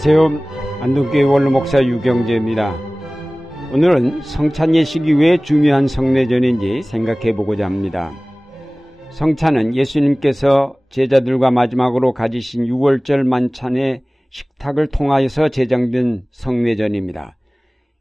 안녕하세요. 안동교회 원로목사 유경재입니다. 오늘은 성찬 예식이 왜 중요한 성례전인지 생각해 보고자 합니다. 성찬은 예수님께서 제자들과 마지막으로 가지신 6월절 만찬의 식탁을 통하여서 제정된 성례전입니다.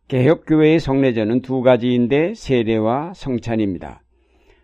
개혁교회의 성례전은 두 가지인데 세례와 성찬입니다.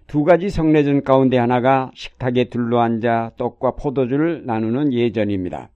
두 가지 성례전 가운데 하나가 식탁에 둘러앉아 떡과 포도주를 나누는 예전입니다.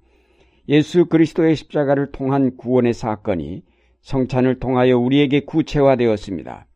예수 그리스도의 십자가를 통한 구원의 사건이 성찬을 통하여 우리에게 구체화되었습니다.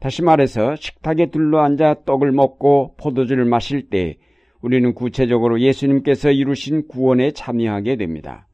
다시 말해서 식탁에 둘러앉아 떡을 먹고 포도주를 마실 때 우리는 구체적으로 예수님께서 이루신 구원에 참여하게 됩니다.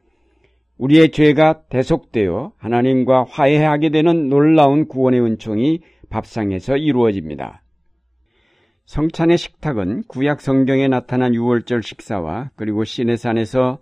우리의 죄가 대속되어 하나님과 화해하게 되는 놀라운 구원의 은총이 밥상에서 이루어집니다. 성찬의 식탁은 구약 성경에 나타난 6월절 식사와 그리고 시내산에서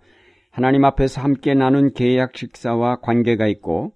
하나님 앞에서 함께 나눈 계약 식사와 관계가 있고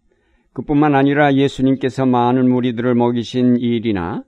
그뿐만 아니라 예수님께서 많은 무리들을 먹이신 일이나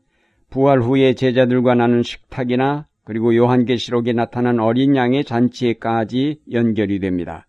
부활 후에 제자들과 나눈 식탁이나 그리고 요한계시록에 나타난 어린 양의 잔치에까지 연결이 됩니다.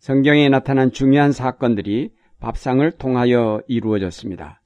성경에 나타난 중요한 사건들이 밥상을 통하여 이루어졌습니다.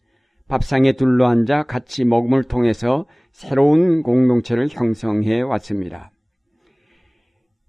밥상에 둘러앉아 같이 먹음을 통해서 새로운 공동체를 형성해 왔습니다.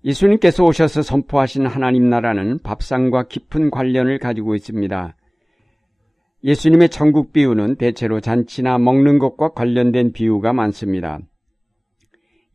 예수님께서 오셔서 선포하신 하나님 나라는 밥상과 깊은 관련을 가지고 있습니다. 예수님의 천국 비유는 대체로 잔치나 먹는 것과 관련된 비유가 많습니다.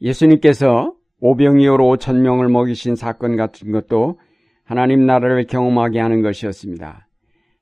예수님께서 오병이어로 5천 명을 먹이신 사건 같은 것도 하나님 나라를 경험하게 하는 것이었습니다.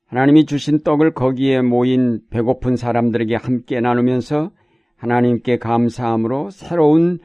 하나님이 주신 떡을 거기에 모인 배고픈 사람들에게 함께 나누면서 하나님께 감사함으로 새로운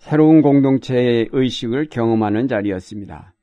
새로운 공동체의 의식을 경험하는 자리였습니다.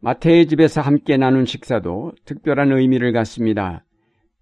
마태의 집에서 함께 나눈 식사도 특별한 의미를 갖습니다.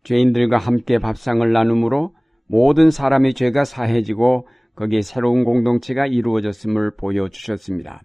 죄인들과 함께 밥상을 나눔으로 모든 사람의 죄가 사해지고 거기에 새로운 공동체가 이루어졌음을 보여주셨습니다.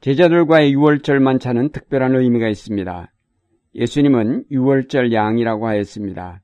제자들과의 6월절 만찬은 특별한 의미가 있습니다. 예수님은 6월절 양이라고 하였습니다.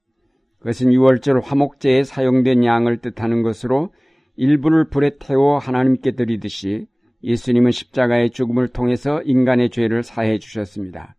그것은 6월절 화목제에 사용된 양을 뜻하는 것으로 일부를 불에 태워 하나님께 드리듯이 예수님은 십자가의 죽음을 통해서 인간의 죄를 사해 주셨습니다.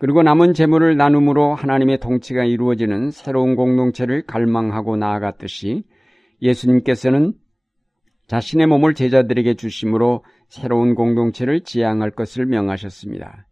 그리고 남은 재물을 나눔으로 하나님의 통치가 이루어지는 새로운 공동체를 갈망하고 나아갔듯이 예수님께서는 자신의 몸을 제자들에게 주심으로 새로운 공동체를 지향할 것을 명하셨습니다.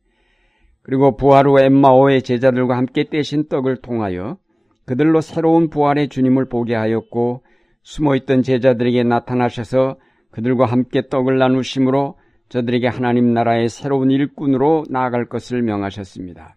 그리고 부활 후 엠마오의 제자들과 함께 떼신 떡을 통하여 그들로 새로운 부활의 주님을 보게 하였고 숨어 있던 제자들에게 나타나셔서 그들과 함께 떡을 나누심으로 저들에게 하나님 나라의 새로운 일꾼으로 나아갈 것을 명하셨습니다.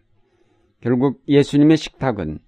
결국 예수님의 식탁은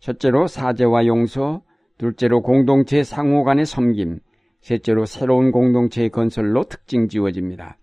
첫째로 사제와 용서, 둘째로 공동체 상호 간의 섬김, 셋째로 새로운 공동체의 건설로 특징 지어집니다.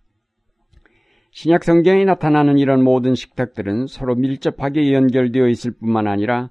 신약 성경에 나타나는 이런 모든 식탁들은 서로 밀접하게 연결되어 있을 뿐만 아니라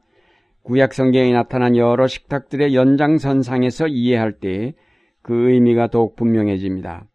구약 성경에 나타난 여러 식탁들의 연장선상에서 이해할 때 그 의미가 더욱 분명해집니다.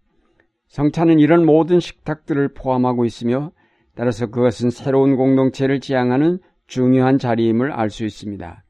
성찬은 이런 모든 식탁들을 포함하고 있으며 따라서 그것은 새로운 공동체를 지향하는 중요한 자리임을 알 수 있습니다.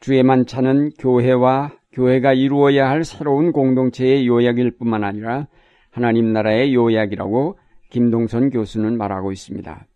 주의 만찬은 교회와 교회가 이루어야 할 새로운 공동체의 요약일 뿐만 아니라 하나님 나라의 요약이라고 김동선 교수는 말하고 있습니다.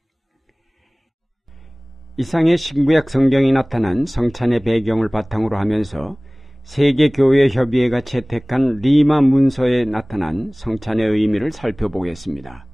이상의 신구약 성경이 나타난 성찬의 배경을 바탕으로 하면서 세계교회협의회가 채택한 리마 문서에 나타난 성찬의 의미를 살펴보겠습니다.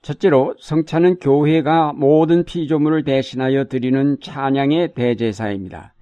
첫째로 성찬은 교회가 모든 피조물을 대신하여 드리는 찬양의 대제사입니다.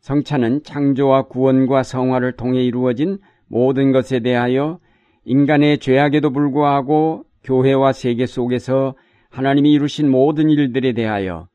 성찬은 창조와 구원과 성화를 통해 이루어진 모든 것에 대하여 인간의 죄악에도 불구하고 교회와 세계 속에서 하나님이 이루신 모든 일들에 대하여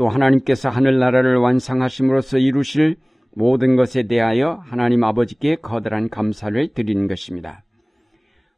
또 하나님께서 하늘나라를 완성하심으로써 이루실 모든 것에 대하여 하나님 아버지께 거대한 감사를 드리는 것입니다.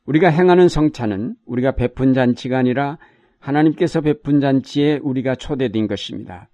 우리가 행하는 성찬은 우리가 베푼 잔치가 아니라 하나님께서 베푼 잔치에 우리가 초대된 것입니다.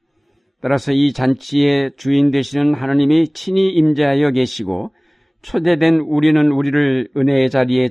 따라서 이 잔치의 주인 되시는 하나님이 친히 임재하여 계시고 초대된 우리는 우리를 은혜의 자리에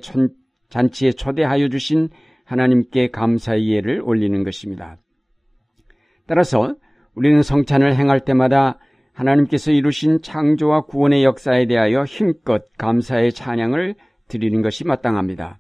잔치에 초대하여 주신 하나님께 감사의 예를 올리는 것입니다. 따라서 우리는 성찬을 행할 때마다 하나님께서 이루신 창조와 구원의 역사에 대하여 힘껏 감사의 찬양을 드리는 것이 마땅합니다.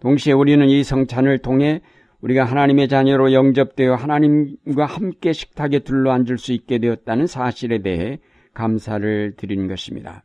동시에 우리는 이 성찬을 통해 우리가 하나님의 자녀로 영접되어 하나님과 함께 식탁에 둘러앉을 수 있게 되었다는 사실에 대해 감사를 드리는 것입니다.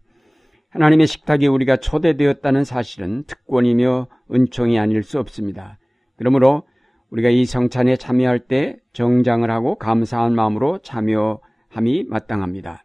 하나님의 식탁에 우리가 초대되었다는 사실은 특권이며 은총이 아닐 수 없습니다. 그러므로 우리가 이 성찬에 참여할 때 정장을 하고 감사한 마음으로 참여함이 마땅합니다.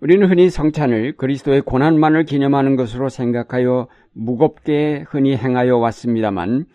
우리는 흔히 성찬을 그리스도의 고난만을 기념하는 것으로 생각하여 무겁게 흔히 행하여 왔습니다만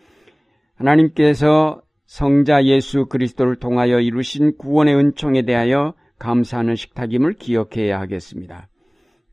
하나님께서 성자 예수 그리스도를 통하여 이루신 구원의 은총에 대하여 감사하는 식탁임을 기억해야 하겠습니다.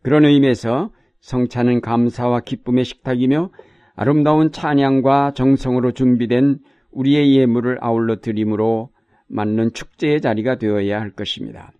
그런 의미에서 성찬은 감사와 기쁨의 식탁이며 아름다운 찬양과 정성으로 준비된 우리의 예물을 아울러 드림으로 맞는 축제의 자리가 되어야 할 것입니다.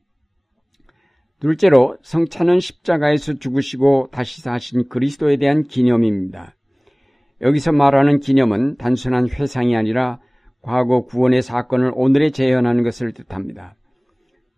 둘째로 성찬은 십자가에서 죽으시고 다시 사신 그리스도에 대한 기념입니다. 여기서 말하는 기념은 단순한 회상이 아니라 과거 구원의 사건을 오늘에 재현하는 것을 뜻합니다.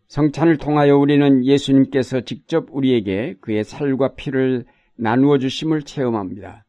성찬을 통하여 우리는 예수님께서 직접 우리에게 그의 살과 피를 나누어 주심을 체험합니다.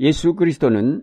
예수 그리스도는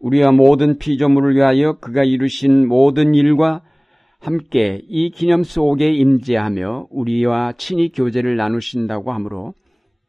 우리와 모든 피조물을 위하여 그가 이루신 모든 일과 함께 이 기념 속에 임재하며 우리와 친히 교제를 나누신다고 하므로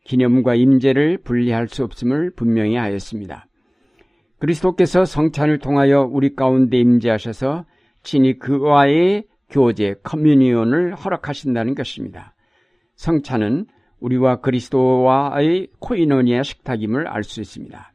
기념과 임재를 분리할 수 없음을 분명히 하였습니다. 그리스도께서 성찬을 통하여 우리 가운데 임재하셔서 친히 그와의 교제, 커뮤니온을 허락하신다는 것입니다. 성찬은 우리와 그리스도와의 코이노니아 식탁임을 알 수 있습니다.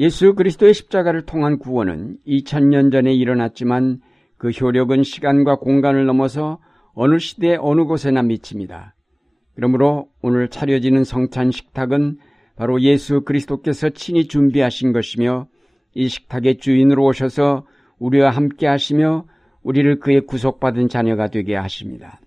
예수 그리스도의 십자가를 통한 구원은 2000년 전에 일어났지만 그 효력은 시간과 공간을 넘어서 어느 시대 어느 곳에나 미칩니다. 그러므로 오늘 차려지는 성찬 식탁은 바로 예수 그리스도께서 친히 준비하신 것이며 이 식탁의 주인으로 오셔서 우리와 함께 하시며 우리를 그의 구속받은 자녀가 되게 하십니다.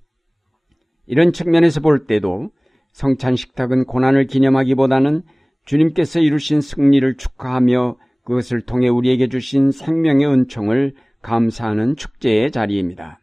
이런 측면에서 볼 때도 성찬 식탁은 고난을 기념하기보다는 주님께서 이루신 승리를 축하하며 그것을 통해 우리에게 주신 생명의 은총을 감사하는 축제의 자리입니다.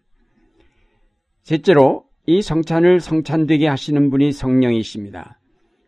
셋째로 이 성찬을 성찬되게 하시는 분이 성령이십니다.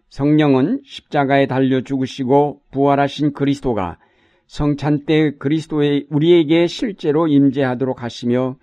성령은 십자가에 달려 죽으시고 부활하신 그리스도가 성찬 때 그리스도의 우리에게 실제로 임재하도록 하시며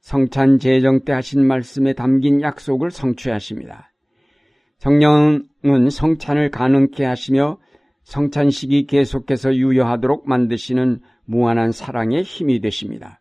성찬 제정 때 하신 말씀에 담긴 약속을 성취하십니다. 성령 은 성찬을 가능케 하시며 성찬식이 계속해서 유효하도록 만드시는 무한한 사랑의 힘이 되십니다.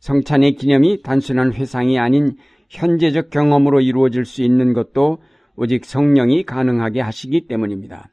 성찬의 기념이 단순한 회상이 아닌 현재적 경험으로 이루어질 수 있는 것도 오직 성령이 가능하게 하시기 때문입니다.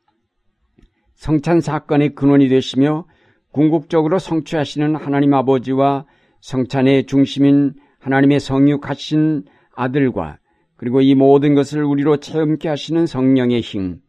성찬 사건의 근원이 되시며 궁극적으로 성취하시는 하나님 아버지와 성찬의 중심인 하나님의 성육하신 아들과 그리고 이 모든 것을 우리로 체험케 하시는 성령의 힘,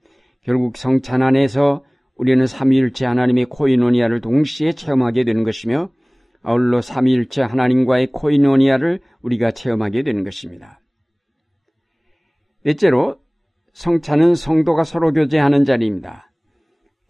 결국 성찬 안에서 우리는 삼위일체 하나님의 코이노니아를 동시에 체험하게 되는 것이며 아울러 삼위일체 하나님과의 코이노니아를 우리가 체험하게 되는 것입니다. 넷째로 성찬은 성도가 서로 교제하는 자리입니다.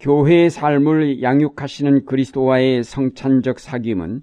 교회의 삶을 양육하시는 그리스도와의 성찬적 사귐은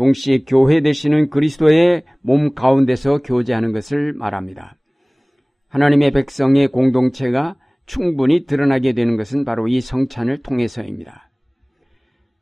동시에 교회 되시는 그리스도의 몸 가운데서 교제하는 것을 말합니다. 하나님의 백성의 공동체가 충분히 드러나게 되는 것은 바로 이 성찬을 통해서입니다.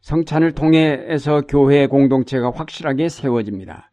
성찬을 통해서 교회의 공동체가 확실하게 세워집니다.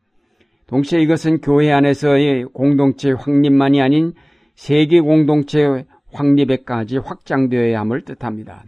동시에 이것은 교회 안에서의 공동체 확립만이 아닌 세계 공동체 확립에까지 확장되어야 함을 뜻합니다.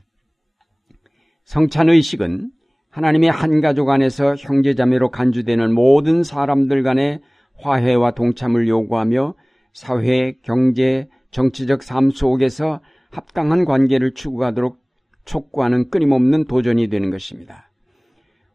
성찬의식은 하나님의 한 가족 안에서 형제자매로 간주되는 모든 사람들 간의 화해와 동참을 요구하며 사회, 경제, 정치적 삶 속에서 합당한 관계를 추구하도록 촉구하는 끊임없는 도전이 되는 것입니다.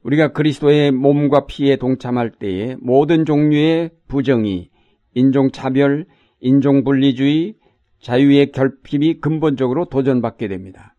우리가 그리스도의 몸과 피에 동참할 때에 모든 종류의 부정이 인종차별, 인종분리주의, 자유의 결핍이 근본적으로 도전받게 됩니다.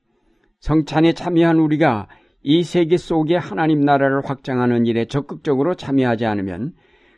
성찬에 참여한 우리가 이 세계 속에 하나님 나라를 확장하는 일에 적극적으로 참여하지 않으면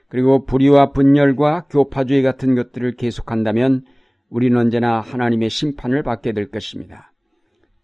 그리고 불의와 분열과 교파주의 같은 것들을 계속한다면 우리는 언제나 하나님의 심판을 받게 될 것입니다.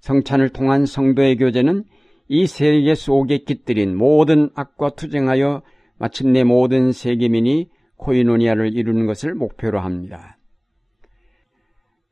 성찬을 통한 성도의 교제는 이 세계 속에 깃들인 모든 악과 투쟁하여 마침내 모든 세계민이 코이노니아를 이루는 것을 목표로 합니다.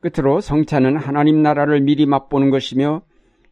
끝으로 성찬은 하나님 나라를 미리 맛보는 것이며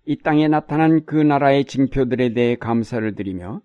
이 땅에 나타난 그 나라의 징표들에 대해 감사를 드리며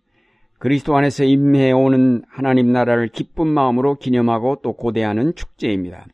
그리스도 안에서 임해오는 하나님 나라를 기쁜 마음으로 기념하고 또 고대하는 축제입니다.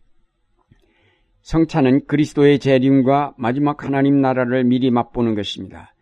성찬은 그리스도의 재림과 마지막 하나님 나라를 미리 맛보는 것입니다.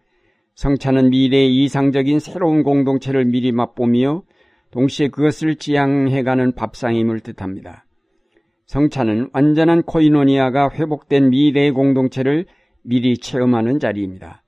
성찬은 미래의 이상적인 새로운 공동체를 미리 맛보며 동시에 그것을 지향해가는 밥상임을 뜻합니다. 성찬은 완전한 코이노니아가 회복된 미래의 공동체를 미리 체험하는 자리입니다.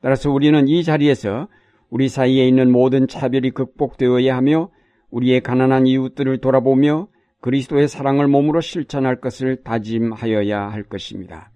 따라서 우리는 이 자리에서 우리 사이에 있는 모든 차별이 극복되어야 하며 우리의 가난한 이웃들을 돌아보며 그리스도의 사랑을 몸으로 실천할 것을 다짐하여야 할 것입니다.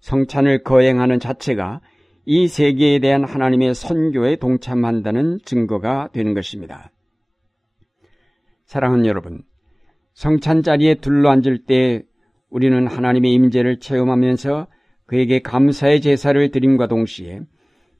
성찬을 거행하는 자체가 이 세계에 대한 하나님의 선교에 동참한다는 증거가 되는 것입니다. 사랑하는 여러분, 성찬 자리에 둘러앉을 때 우리는 하나님의 임재를 체험하면서 그에게 감사의 제사를 드림과 동시에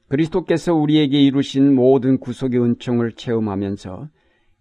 그리스도께서 우리에게 이루신 모든 구속의 은총을 체험하면서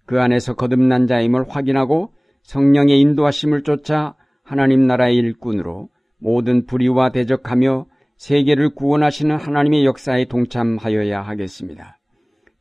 그 안에서 거듭난 자임을 확인하고 성령의 인도하심을 쫓아 하나님 나라의 일꾼으로 모든 불의와 대적하며 세계를 구원하시는 하나님의 역사에 동참하여야 하겠습니다.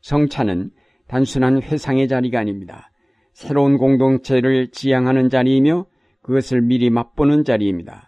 성찬은 단순한 회상의 자리가 아닙니다. 새로운 공동체를 지향하는 자리이며 그것을 미리 맛보는 자리입니다.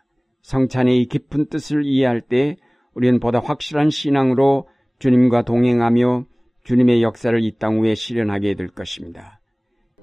성찬의 깊은 뜻을 이해할 때 우리는 보다 확실한 신앙으로 주님과 동행하며 주님의 역사를 이 땅 위에 실현하게 될 것입니다.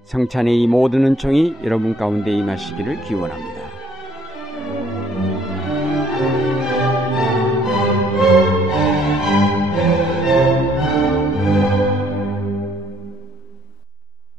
성찬의 이 모든 은총이 여러분 가운데 임하시기를 기원합니다.